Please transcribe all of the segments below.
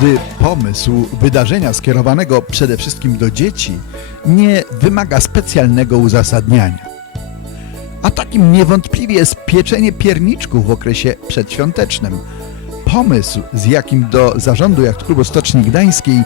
Każdy pomysł wydarzenia skierowanego przede wszystkim do dzieci nie wymaga specjalnego uzasadniania. A takim niewątpliwie jest pieczenie pierniczków w okresie przedświątecznym. Pomysł, z jakim do zarządu Jacht Klubu Stoczni Gdańskiej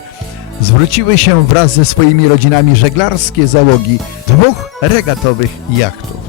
zwróciły się wraz ze swoimi rodzinami żeglarskie załogi dwóch regatowych jachtów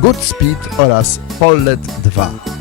Goodspeed oraz Follet 2.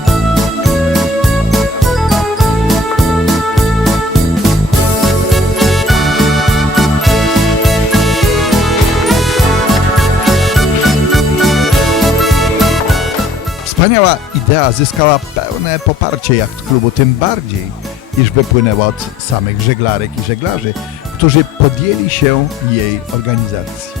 Wspaniała idea zyskała pełne poparcie jacht klubu, tym bardziej, iż wypłynęła od samych żeglarek i żeglarzy, którzy podjęli się jej organizacji,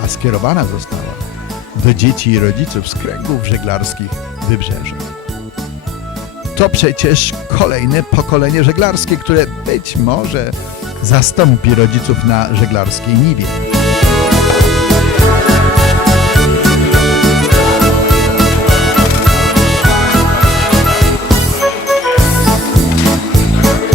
a skierowana została do dzieci i rodziców z kręgów żeglarskich Wybrzeża. To przecież kolejne pokolenie żeglarskie, które być może zastąpi rodziców na żeglarskiej niwie.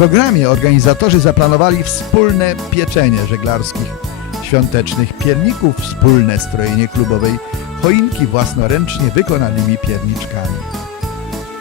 Programie organizatorzy zaplanowali wspólne pieczenie żeglarskich świątecznych pierników, wspólne strojenie klubowej choinki własnoręcznie wykonanymi pierniczkami.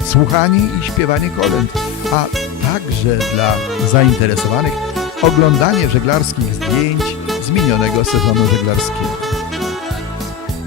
Słuchanie i śpiewanie kolęd, a także dla zainteresowanych oglądanie żeglarskich zdjęć z minionego sezonu żeglarskiego.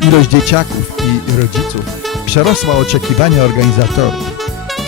Ilość dzieciaków i rodziców przerosła oczekiwania organizatorów.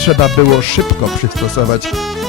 Trzeba było szybko przystosować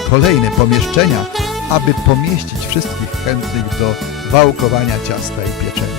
kolejne pomieszczenia, aby pomieścić wszystkich chętnych do wałkowania ciasta i pieczenia.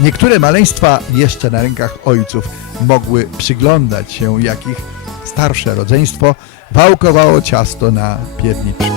Niektóre maleństwa jeszcze na rękach ojców mogły przyglądać się, jak ich starsze rodzeństwo wałkowało ciasto na pierniczki.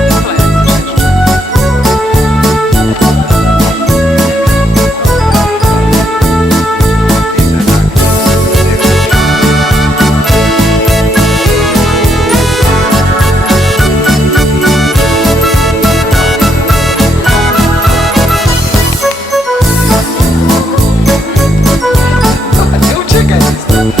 Nie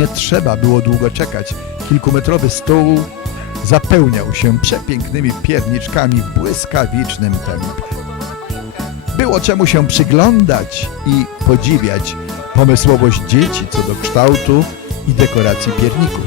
nie trzeba było długo czekać. Kilkumetrowy stół zapełniał się przepięknymi pierniczkami w błyskawicznym tempie. Było czemu się przyglądać i podziwiać pomysłowość dzieci co do kształtu i dekoracji pierników.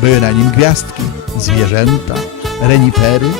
Były na nim gwiazdki, zwierzęta, renifery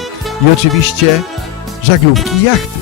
i oczywiście żaglówki jachty.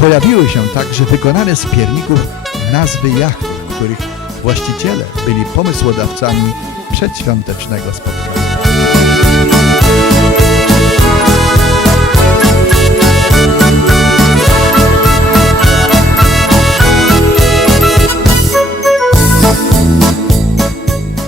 Pojawiły się także wykonane z pierników nazwy jachtów, których właściciele byli pomysłodawcami przedświątecznego spotkania.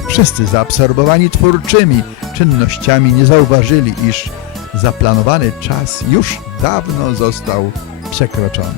Wszyscy zaabsorbowani twórczymi czynnościami nie zauważyli, iż zaplanowany czas już dawno został przekroczony.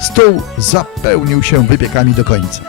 Stół zapełnił się wypiekami do końca.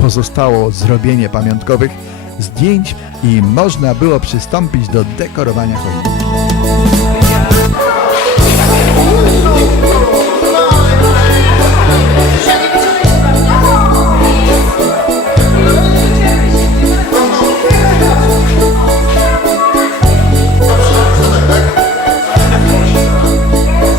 Pozostało zrobienie pamiątkowych zdjęć i można było przystąpić do dekorowania choinki.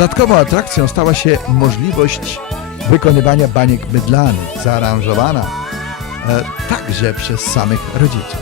Dodatkową atrakcją stała się możliwość wykonywania baniek mydlanych, zaaranżowana e, także przez samych rodziców.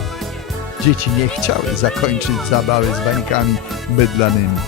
Dzieci nie chciały zakończyć zabawy z bańkami mydlanymi.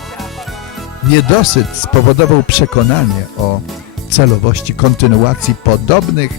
Niedosyt spowodował przekonanie o celowości kontynuacji podobnych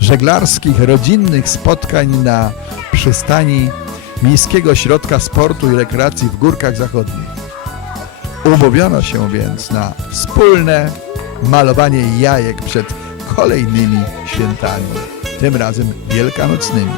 żeglarskich, rodzinnych spotkań na przystani Miejskiego Ośrodka Sportu i Rekreacji w Górkach Zachodnich. Umówiono się więc na wspólne malowanie jajek przed kolejnymi świętami, tym razem wielkanocnymi.